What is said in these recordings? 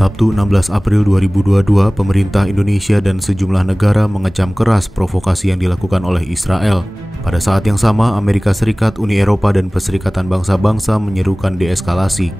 Sabtu 16 April 2022, pemerintah Indonesia dan sejumlah negara mengecam keras provokasi yang dilakukan oleh Israel. Pada saat yang sama, Amerika Serikat, Uni Eropa, dan Perserikatan Bangsa-Bangsa menyerukan deeskalasi.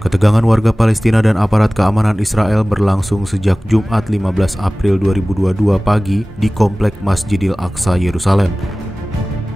Ketegangan warga Palestina dan aparat keamanan Israel berlangsung sejak Jumat 15 April 2022 pagi di Komplek Masjidil Aqsa, Yerusalem.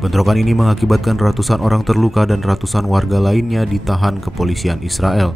Bentrokan ini mengakibatkan ratusan orang terluka dan ratusan warga lainnya ditahan kepolisian Israel.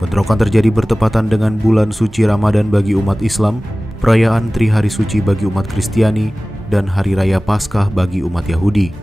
Bentrokan terjadi bertepatan dengan bulan suci Ramadan bagi umat Islam, perayaan Tri Hari Suci bagi umat Kristiani, dan Hari Raya Paskah bagi umat Yahudi.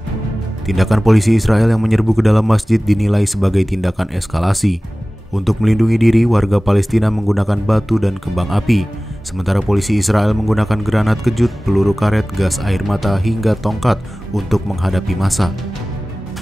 Tindakan polisi Israel yang menyerbu ke dalam masjid dinilai sebagai tindakan eskalasi. Untuk melindungi diri, warga Palestina menggunakan batu dan kembang api, sementara polisi Israel menggunakan granat kejut, peluru karet, gas air mata, hingga tongkat untuk menghadapi massa.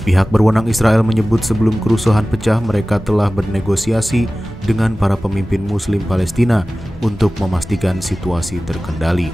Pihak berwenang Israel menyebut sebelum kerusuhan pecah mereka telah bernegosiasi dengan para pemimpin muslim Palestina untuk memastikan situasi terkendali.